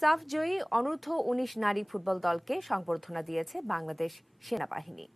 সাফ জয়ী অনূর্ধ্ব উনিশ নারী ফুটবল দলকে সংবর্ধনা দিয়েছে বাংলাদেশ সেনাবাহিনী।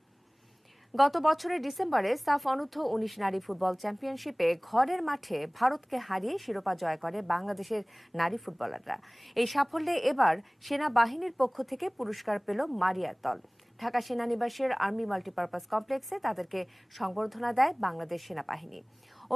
গত বছরের ডিসেম্বরে সাফ অনূর্ধ্ব উনিশ নারী ফুটবল চ্যাম্পিয়নশিপে ঘরের মাঠে ভারতকে হারিয়ে শিরোপা জয় করে বাংলাদেশের নারী ফুটবলাররা। এই সাফল্যে এবার সেনাবাহিনীর পক্ষ থেকে পুরস্কার পেল মারিয়ার দল। ঢাকা সেনানিবাসের আর্মি মাল্টিপারপাস কমপ্লেক্সে তাদেরকে সংবর্ধনা দেয় বাংলাদেশ সেনাবাহিনী।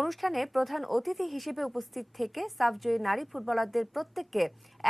অনুষ্ঠানে প্রধান অতিথি হিসেবে উপস্থিত থেকে সাফজয়ী নারী ফুটবলারদের প্রত্যেককে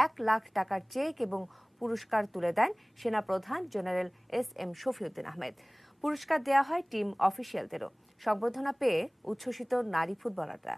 এক লাখ টাকার চেক এবং পুরস্কার তুলে দেন সেনাপ্রধান general S M Shafiuddin Ahmed. পুরস্কার দেওয়া হয় টিম অফিসিয়ালদেরও। সংবর্ধনা পেয়ে উচ্ছ্বসিত নারী ফুটবলাররা।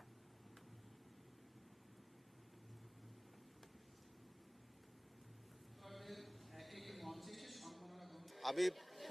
আমি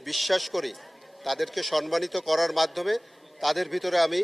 বিশ্বাস করি তাদেরকে সম্মানিত করার মাধ্যমে তাদের ভিতরে আমি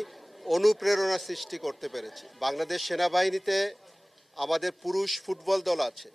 অনুপ্রেরণা সৃষ্টি করতে পেরেছি। বাংলাদেশ সেনাবাহিনীতে আমাদের পুরুষ ফুটবল দল আছে,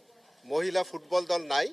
মহিলা ফুটবল দল নাই।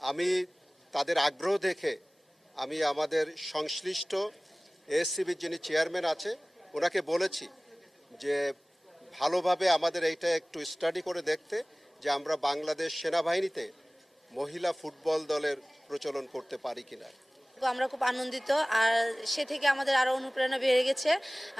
আমি তাদের আগ্রহ দেখে আমি আমাদের সংশ্লিষ্ট এসসিবির যিনি চেয়ারম্যান আছে, ওনাকে বলেছি যে ভালোভাবে আমাদের এইটা একটু স্টাডি করে দেখতে যে আমরা বাংলাদেশ সেনাবাহিনীতে মহিলা ফুটবল দলের প্রচলন করতে পারি কিনা। আমরা খুব আনন্দিত আর সে থেকে আমাদের আরও অনুপ্রেরণা বেড়ে গেছে।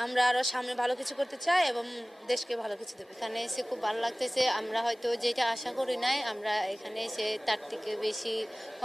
আমরা আরও সামনে ভালো কিছু করতে চাই এবং দেশকে ভালো কিছু দেবো। এখানে এসে খুব ভালো লাগতেছে। আমরা হয়তো যেটা আশা করি নাই আমরা এখানে এসে তার থেকে বেশি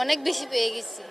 অনেক বেশি পেয়ে গেছি।